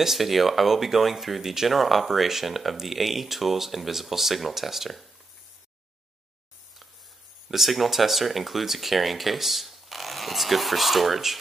In this video, I will be going through the general operation of the AE Tools Invisible Signal Tester. The signal tester includes a carrying case. It's good for storage.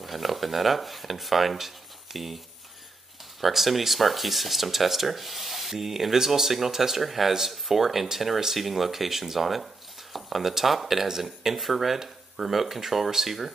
Go ahead and open that up and find the Proximity Smart Key System Tester. The Invisible Signal Tester has four antenna receiving locations on it. On the top, it has an infrared remote control receiver.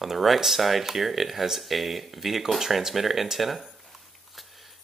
On the right side here, it has a vehicle transmitter antenna.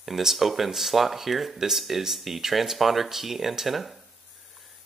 In this open slot here, this is the transponder key antenna.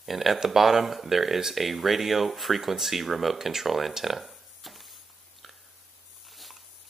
And at the bottom, there is a radio frequency remote control antenna.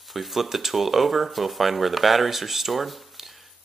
If we flip the tool over, we'll find where the batteries are stored.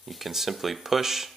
You can simply push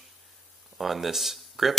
on this grip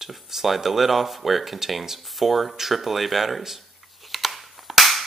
to slide the lid off where it contains four AAA batteries.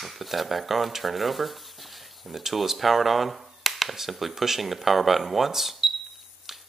We'll put that back on, turn it over, and the tool is powered on by simply pushing the power button once.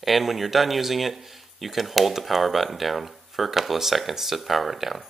And when you're done using it, you can hold the power button down for a couple of seconds to power it down.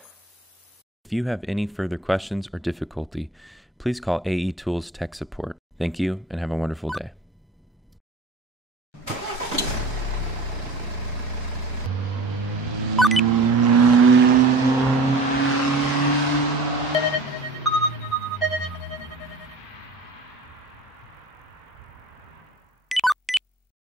If you have any further questions or difficulty, please call AE Tools Tech Support. Thank you and have a wonderful day.